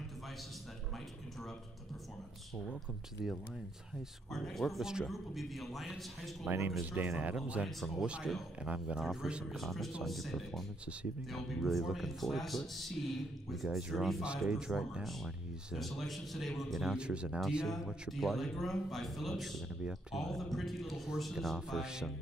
electronic devices that might interrupt the performance. Well, welcome to the Alliance High School Orchestra. group will be the Alliance High School My name is Dan Adams. I'm from Worcester, and I'm going to offer some comments on your performance this evening. I'm really looking forward to it. You guys are on the stage right now, and he's uh, selections today will the include announcer's announcing what you're playing, what you're going to be up to. All and the Pretty Little Horses Can offer by some,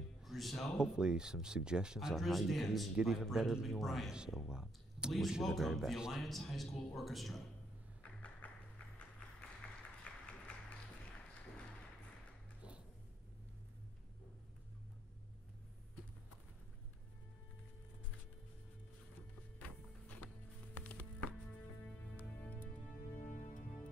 hopefully, some suggestions on how you can even get even better than you are. So, uh, Please you the welcome the Alliance High School Orchestra.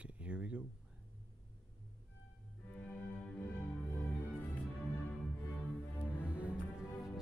Okay, here we go.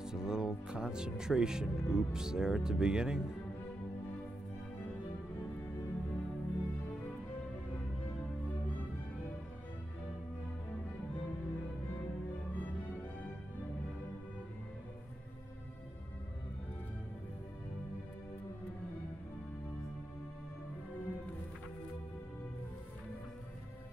Just a little concentration oops there at the beginning.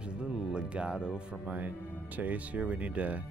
Seems a little legato for my taste here. We need to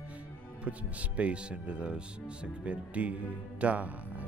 put some space into those syncopated D, da,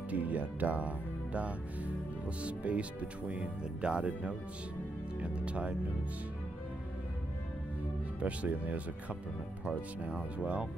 D, da, da. A little space between the dotted notes and the tied notes. Especially in those accompaniment parts now as well.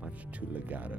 Much too legato.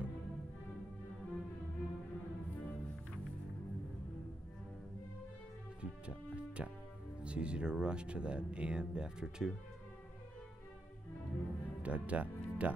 Do, da, da. It's easy to rush to that and after two. Da da da.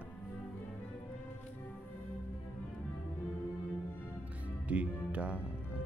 Dee da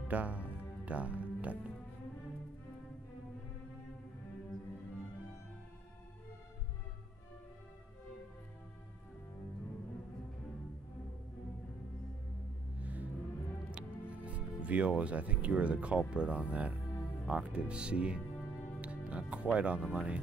da da da. Violas, I think you were the culprit on that octave C. Quite on the money.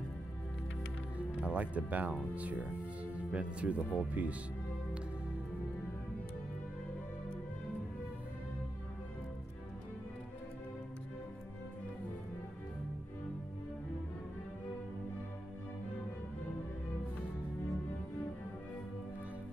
I like the balance here. It's been through the whole piece.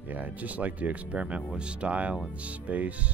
Yeah, I just like to experiment with style and space.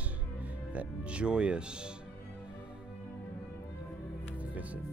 That joyous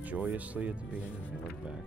Joyously at the beginning. Me look back.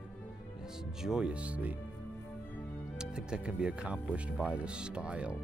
Yes, joyously. I think that can be accomplished by the style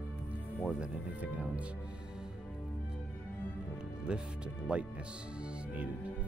more than anything else. Lift and lightness is needed.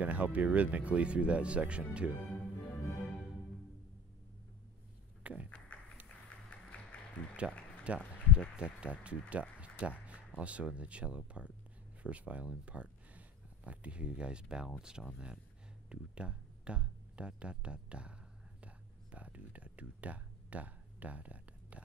Going to help you rhythmically through that section too. Okay. Da da da da da da da. Also in the cello part, first violin part. I'd like to hear you guys balanced on that. Do da da da da da da da ba do da do da da da da da da.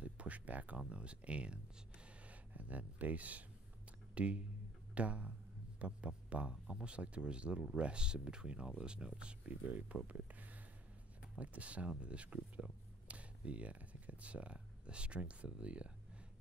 Really push back on those ands, and then bass. D da ba ba ba. Almost like there was little rests in between all those notes. Be very appropriate. I like the sound of this group though. The uh, I think it's uh, the strength of the uh,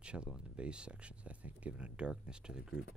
cello and the bass sections. I think giving a darkness to the group.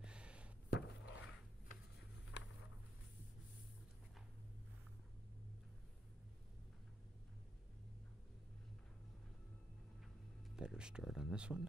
Better start on this one.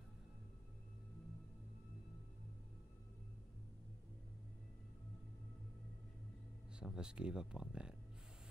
Some of us gave up on that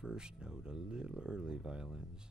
first note a little early, violins.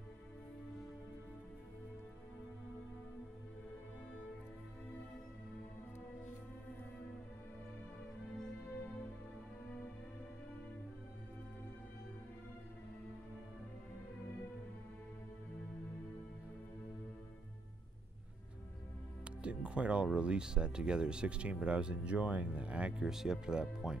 Didn't quite all release that together at 16, but I was enjoying the accuracy up to that point.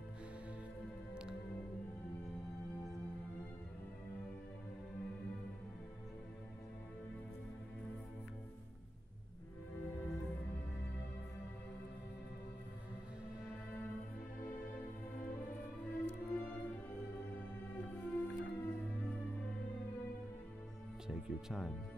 Take your time.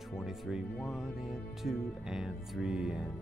Measure 23, 1 and 2 and 3 and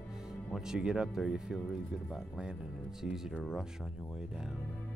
once you get up there you feel really good about landing and it's easy to rush on your way down.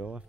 Viola.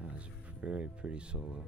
That was a very pretty solo.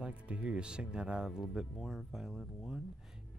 Like to hear you sing that out a little bit more, violin one.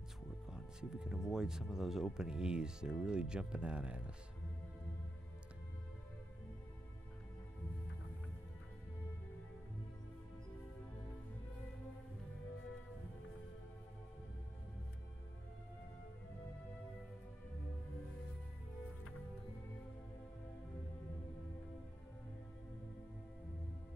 Let's work on, see if we can avoid some of those open E's. They're really jumping out at us.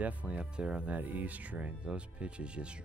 Definitely up there on that E string, those pitches just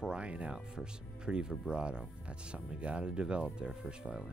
crying out for some pretty vibrato. That's something you gotta develop there, first violin.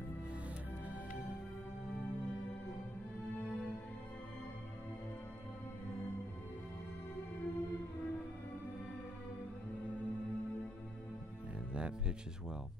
And that pitch as well.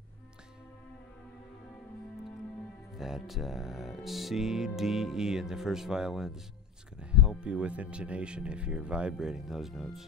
That uh, C, D, E in the first violins, help you with intonation if you're vibrating those notes.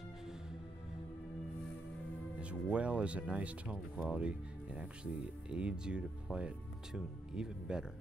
As well as a nice tone quality, it actually aids you to play it tune even better.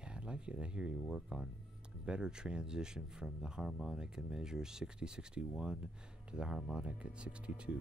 Yeah, I'd like you to hear you work on better transition from the harmonic in measure 60 61 to the harmonic at 62.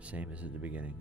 Same as at the beginning.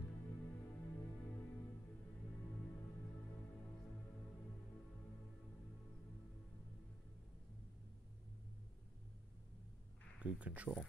Good control.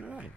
All right.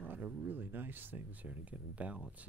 A lot of really nice things here. And again, balance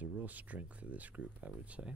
is a real strength of this group, I would say.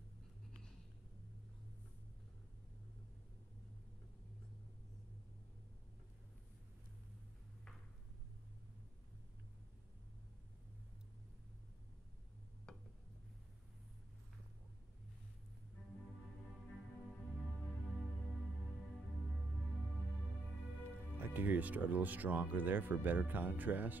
Like to hear you start a little stronger there for better contrast.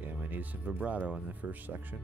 Again, we need some vibrato in the first section.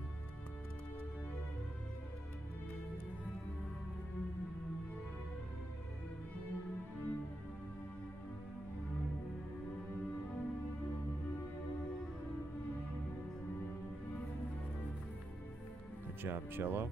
Good job, cello.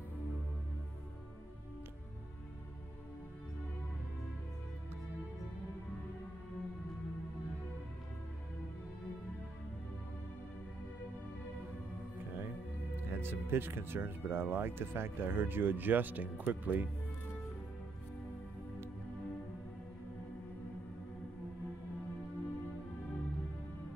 Some pitch concerns, but I like the fact I heard you adjusting quickly.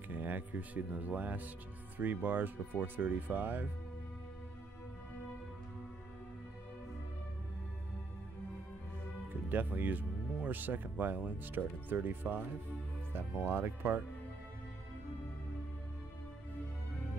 Okay, accuracy in those last three bars before 35. Definitely use more second violin starting at 35. That melodic part.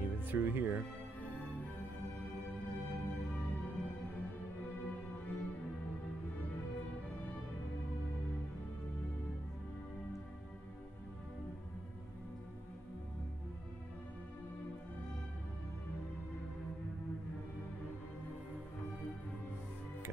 Even through here.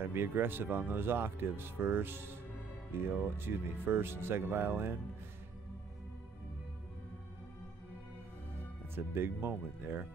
Got to be aggressive on those octaves. First, viol, excuse me, first and second violin. That's a big moment there.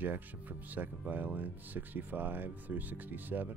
Projection from second violin 65 through 67.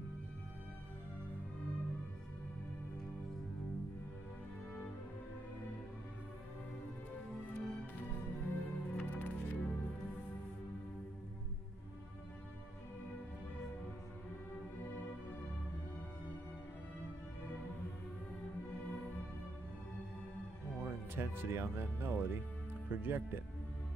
More intensity on that melody. Project it.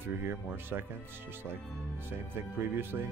Through here, more seconds, just like same thing previously.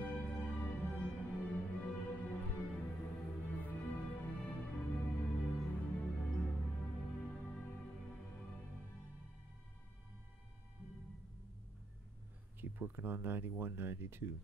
Keep working on 91, 92.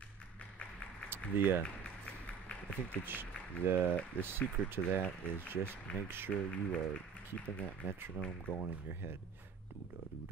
The, uh, I think the, the, the secret to that is just make sure you are keeping that metronome going in your head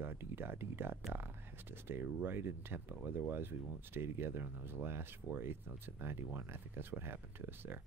da dee da dee da da has to stay right in tempo. Otherwise we won't stay together on those last four eighth notes at 91 i think that's what happened to us there.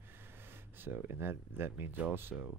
So and that that means also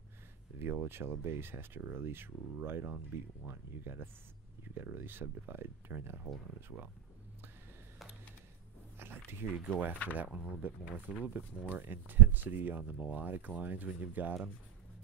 the viola cello bass has to release right on beat one. You gotta you gotta really subdivide during that whole note as well. I'd like to hear you go after that one a little bit more with a little bit more intensity on the melodic lines when you've got them,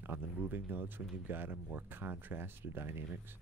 on the moving notes when you've got them, more contrast to dynamics.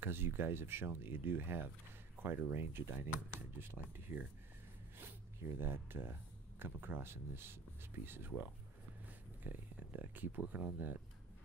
Because you guys have shown that you do have quite a range of dynamics. I'd just like to hear hear that uh, come across in this, this piece as well. Okay, and uh, keep working on that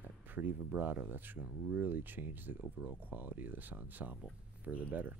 that pretty vibrato. That's going to really change the overall quality of this ensemble for the better.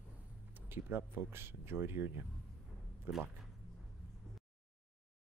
Keep it up, folks. Enjoyed hearing you. Good luck.